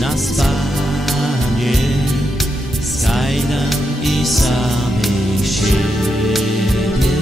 nas, Panie, z kajdan i samej siebie,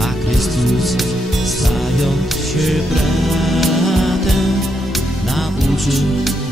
a Chrystus stając się bratem, nauczył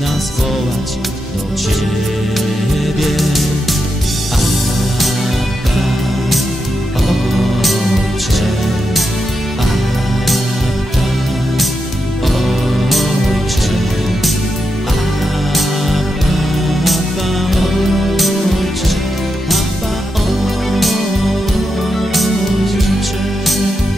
nas wołać do Ciebie.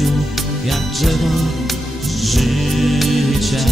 Kościół jak drzewo życia.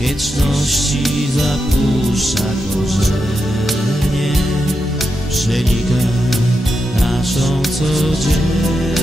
Wieczności zapuszcza korzenie, przenika naszą codzienność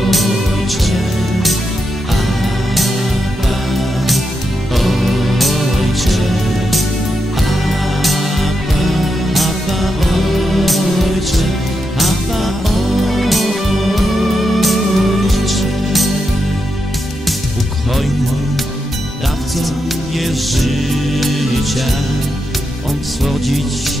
On swodzić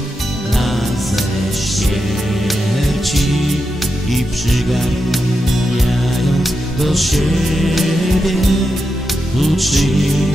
nas ze śmierci i przygarniając do siebie uczynił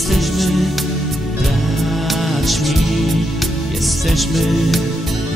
Jesteśmy braćmi, jesteśmy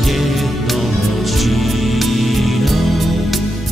jedną rodziną.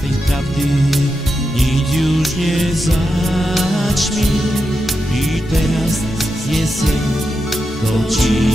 Tej prawdy już nie zaćmi i teraz jest jej godzina.